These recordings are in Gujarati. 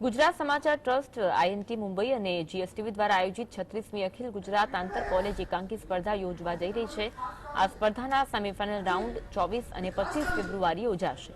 ગુજરાત સમાચાર ટ્રસ્ટ, આઈએનટી મુંબઈ અને જીએસટીવી દ્વારા આયોજિત છત્રીસમી અખિલ ગુજરાત આંતર કોલેજ એકાંકી સ્પર્ધા યોજવા જઈ રહી છે. આ સ્પર્ધાના સેમીફાઇનલ રાઉન્ડ ચોવીસ અને પચીસ ફેબ્રુઆરી યોજાશે,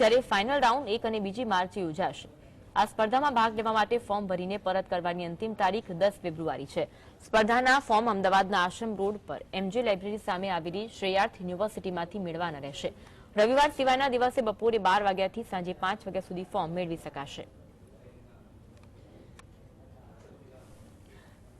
જ્યારે ફાઇનલ રાઉન્ડ એક અને બીજી માર્ચે યોજાશે. આ સ્પર્ધામાં ભાગ લેવા માટે ફોર્મ ભરીને પરત કરવાની અંતિમ તારીખ દસ ફેબ્રુઆરી છે. સ્પર્ધાના ફોર્મ અમદાવાદના આશ્રમ રોડ પર એમજે લાઇબ્રેરી સામે આવેલી શ્રેયાર્થ યુનિવર્સિટીમાંથી મેળવાના રહેશે. રવિવાર સિવાયના દિવસે બપોરે બાર વાગ્યાથી સાંજે પાંચ વાગ્યા સુધી ફોર્મ મેળવી શકાશે.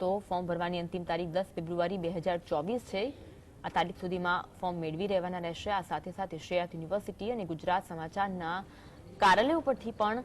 તો ફોર્મ ભરવાની અંતિમ તારીખ દસ ફેબ્રુઆરી બે હજાર ચોવીસ છે. આ તારીખ સુધીમાં ફોર્મ મેળવી રહેવાના રહેશે. આ સાથે સાથે શ્રેયાત યુનિવર્સિટી અને ગુજરાત સમાચારના કાર્યાલય ઉપરથી પણ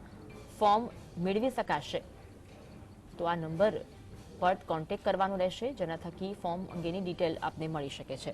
ફોર્મ મેળવી શકાશે. તો આ નંબર પર કોન્ટેક્ટ કરવાનો રહેશે, જેના થકી ફોર્મ અંગેની ડિટેલ આપને મળી શકે છે.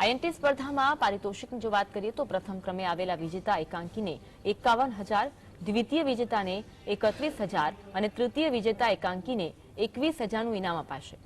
આઈએનટી સ્પર્ધામાં પારિતોષિકની જો વાત કરીએ તો પ્રથમ ક્રમે આવેલા વિજેતા એકાંકીને એકાવન હજાર દ્વિતીય વિજેતાને એકત્રીસ હજાર અને તૃતીય વિજેતા એકાંકીને એકવીસ હજારનું ઇનામ અપાશે.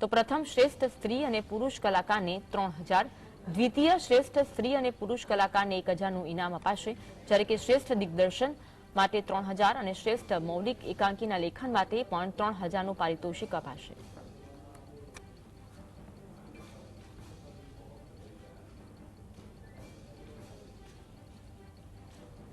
તો પ્રથમ શ્રેષ્ઠ સ્ત્રી અને પુરુષ કલાકારને ત્રણ હજાર, દ્વિતીય શ્રેષ્ઠ સ્ત્રી અને પુરુષ કલાકારને એક હજારનું ઇનામ અપાશે. જ્યારે કે શ્રેષ્ઠ દિગ્દર્શન માટે ત્રણ હજાર અને શ્રેષ્ઠ મૌલિક એકાંકીના લેખન માટે પણ ત્રણ હજારનું પારિતોષિક અપાશે.